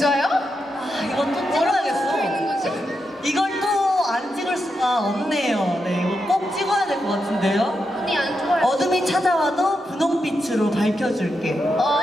진짜요? 아, 이거 또 찍어야겠어. 이걸 또 안 찍을 수가 없네요. 네, 이거 꼭 찍어야 될 것 같은데요. 언니 안 좋아요. 어둠이 찾아와도 분홍빛으로 밝혀줄게. 어.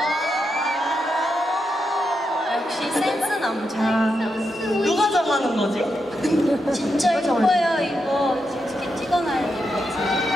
역시 센스 남자. 누가 정하는 거지? 진짜 예뻐요 이거. 어떻게 찍어놔야 될 것 같은데.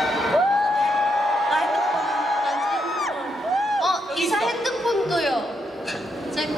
어, 이사 핸드폰도요. 제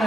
네.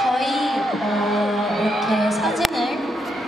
저희 어, 이렇게 사진을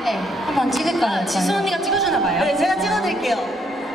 네, 한번 찍을까요? 지수 언니가 찍어주나 봐요. 네, 제가 찍어드릴게요.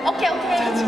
오케이, 오케이.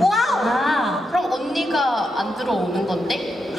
와우! 아, 그럼 언니가 안 들어오는 건데?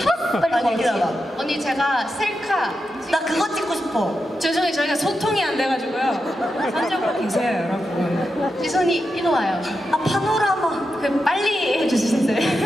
아니, 기다려봐. 언니 제가 셀카. 나 그거 찍고 싶어. 죄송해요 저희가 소통이 안 돼가지고요 산적으로 계세요 여러분 지선이 이리 와요. 아, 파노라마. 그 빨리 해주시세요 어,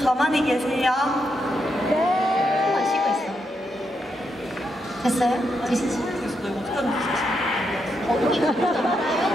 다들 가만히 계세요. 한번 쉬고 있어. 됐어요? 어떻게 하는 거지? 언니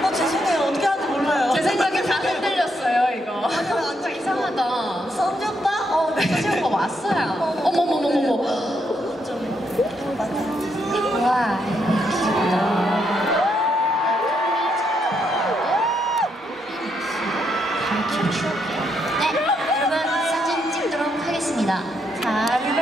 어, 죄송해요. 어떻게 하는지 몰라요. 제 생각에 다 흔들렸어요 이거 진짜 이상하다. 선주 오빠? 어, 네. 서지 오빠 왔어요. 어머머머머머.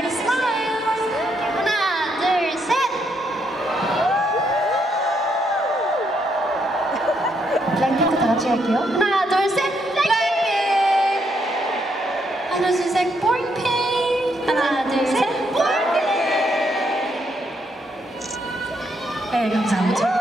Everybody smile. 하나, 둘, 셋. 블랙핑크 다 같이 할게요. 하나, 둘, 셋. 블랙핑크. 하나, 둘, 셋, BORN PINK. 하나, 둘, 셋, BORN PINK. 네 감사합니다,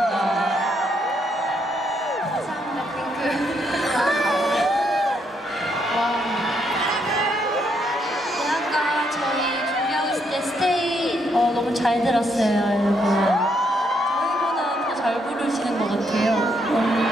너무 잘 들었어요, 여러분. 저희보다 더 잘 부르시는 것 같아요. 음.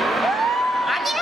아니야.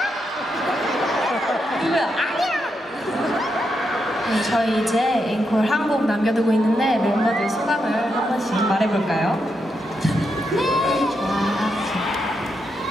누구야? 아니야. 네, 저희 이제 앵콜 한 곡 남겨두고 있는데 멤버들 소감을 한 번씩 말해볼까요?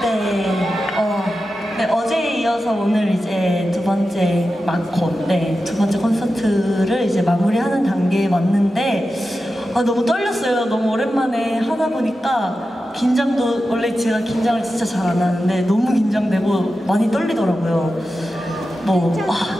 네, 어, 네, 어제에 이어서 오늘 이제 두 번째 마콘, 네, 두 번째 콘서트를 이제 마무리하는 단계에 왔는데, 아, 너무 떨 렸어요. 너무 오랜만에 하다 보니까 긴장도, 원래 제가 긴장을 진짜 잘 안 하는데 너무 긴장되고 많이 떨리더라고요. 뭐, 아,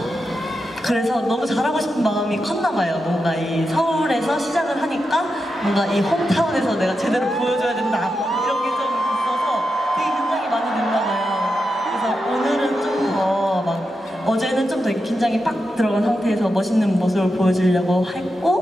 그래서 너무 잘하고 싶은 마음이 컸나 봐요. 뭔가 이 서울에서 시작을 하니까 뭔가 이 홈타운에서 내가 제대로 보여줘야 된다. 뭐 이런 게 좀 있어서 되게 긴장이 많이 됐나 봐요. 그래서 오늘은 좀 더 막 어제는 좀 더 긴장이 빡 들어간 상태에서 멋있는 모습을 보여주려고 했고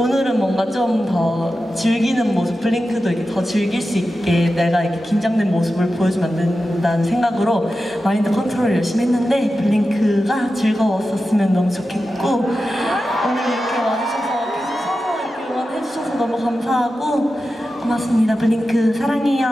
오늘은 뭔가 좀 더 즐기는 모습, 블링크도 이렇게 더 즐길 수 있게 내가 이렇게 긴장된 모습을 보여주면 안 된다는 생각으로 마인드 컨트롤을 열심히 했는데 블링크가 즐거웠었으면 너무 좋겠고 오늘 이렇게 와주셔서 계속 서서 이렇게 응원해주셔서 너무 감사하고 고맙습니다. 블링크 사랑해요.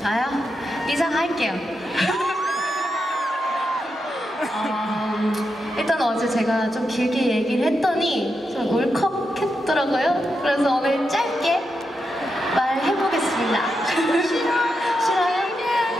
저요? 이상 할게요. 일단 어제 제가 좀 길게 얘기를 했더니 좀 울컥했더라고요. 그래서 오늘 짧게 말해보겠습니다. 싫어요?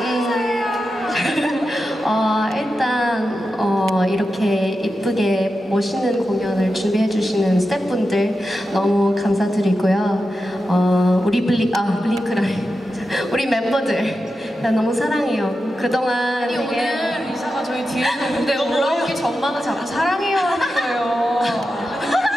음, 어, 일단 어, 이렇게 이쁘게 멋있는 공연을 준비해주시는 스태프분들 너무 감사드리고요. 어, 우리 블링, 아, 블링크라. 우리 멤버들 나 너무 사랑해요. 그동안 아니 되게 오늘 리사가 저희 뒤에서 있는데 올라오기 전만은 자꾸 사랑해요 하는 거예요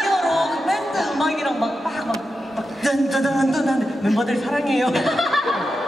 이어로 그 밴드 음악이랑 막막막 든든든든 멤버들 사랑해요.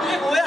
이게 뭐야?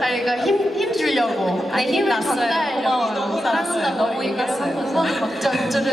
아니 그러니까 힘, 힘 주려고 아니 힘 힘을. 전달하려고. 너무 났어요. 너무 힘났어요. 막 짠짜르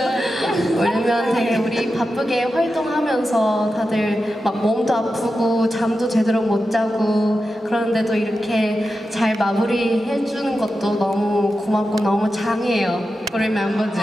왜냐면 되게 우리 바쁘게 활동하면서 다들 막 몸도 아프고 잠도 제대로 못 자고 그런데도 이렇게 잘 마무리 해주는 것도 너무 고맙고 너무 장해요 우리 멤버들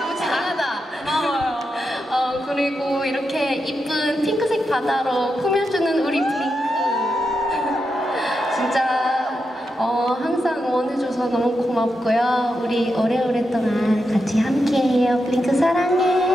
너무 잘하다 고마워요 어, 그리고 이렇게 이쁜 핑크색 바다로 꾸며 항상 응원해줘서 너무 고맙고요. 우리 오래오랫동안 같이 함께해요. 블링크 사랑해.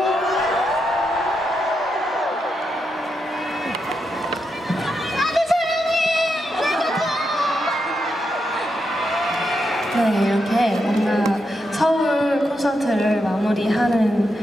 네, 이렇게 뭔가 서울 콘서트를 마무리하는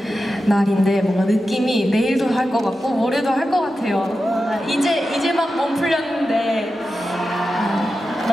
날인데 뭔가 느낌이 내일도 할 것 같고 모레도 할 것 같아요. 이제 이제 막 몸 풀렸는데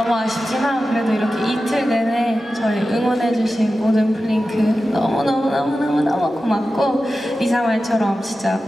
너무 아쉽지만 그래도 이렇게 이틀 내내 저희 응원해주신 모든 블링크 너무 너무 너무 너무 너무 고맙고 리사 말처럼 진짜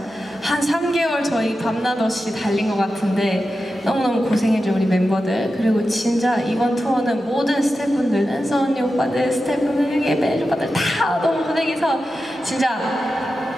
한 3개월 저희 밤낮 없이 달린 것 같은데 너무너무 고생해준 우리 멤버들 그리고 진짜 이번 투어는 모든 스태프분들 댄서 언니 오빠들 스태프분들 밴드 오빠들 다 너무 고생해서 진짜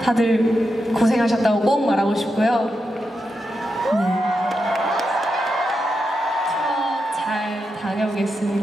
다들 고생하셨다고 꼭 말하고 싶고요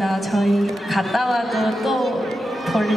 다녀오겠습니다. 저희 갔다 와도 또 볼,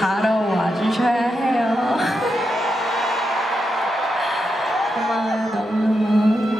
바로 와주셔야 해요. 고마워요 너무너무.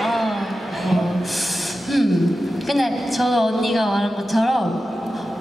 어, 음, 근데 저 언니가 말한 것처럼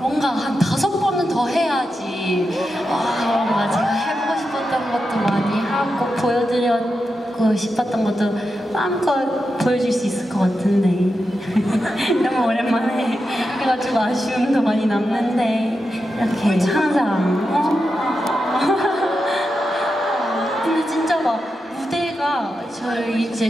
뭔가 한 다섯 번은 더 해야지. 아, 제가 해보고 싶었던 것도 많이 하고 보여드리고 싶었던 것도 마음껏 보여줄 수 있을 것 같은데. 너무 오랜만에 해가지고 아쉬움도 많이 남는데 이렇게 항상 어? 근데 진짜 막 무대가 저희 이제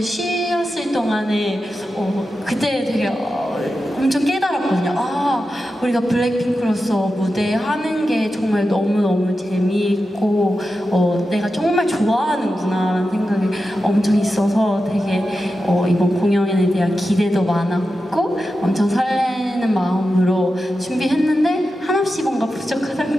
쉬었을 동안에 어, 그때 되게 어, 엄청 깨달았거든요. 아, 우리가 블랙핑크로서 무대 하는 게 정말 너무너무 재미있고 어, 내가 정말 좋아하는구나라는 생각이 엄청 있어서 되게 어, 이번 공연에 대한 기대도 많았고 엄청 설레는 마음으로 준비했는데 한없이 뭔가 부족하다고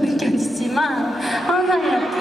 느껴지지만 항상 이렇게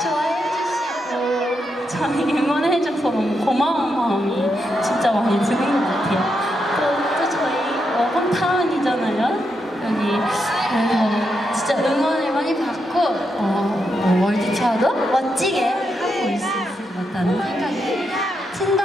좋아해 주시고 저희 응원해줘서 너무 고마운 마음이 진짜 많이 드는 것 같아요. 또, 또 저희 어, 홈타운이잖아요. 그래서 진짜 응원을 많이 받고 어, 뭐 월드 투어도 멋지게 하고 있을 것 같다는 생각이 든다.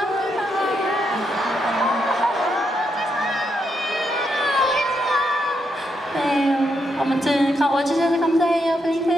네, 아무튼 가- 와주셔서 감사해요, 블링크.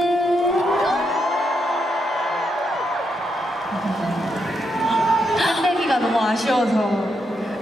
끝내기가 너무 아쉬워서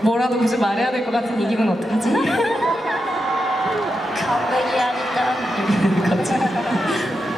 뭐라도 무슨 말해야 될 것 같은 이 기분 어떡하지?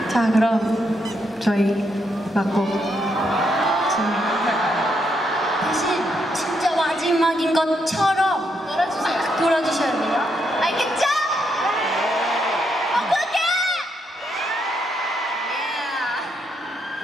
자 그럼 저희 맞고 다시 진짜 마지막인 것처럼 놀아주세요. 돌아주셔야 돼요. 알겠죠? 오케이.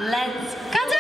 Yeah. Let's 가자.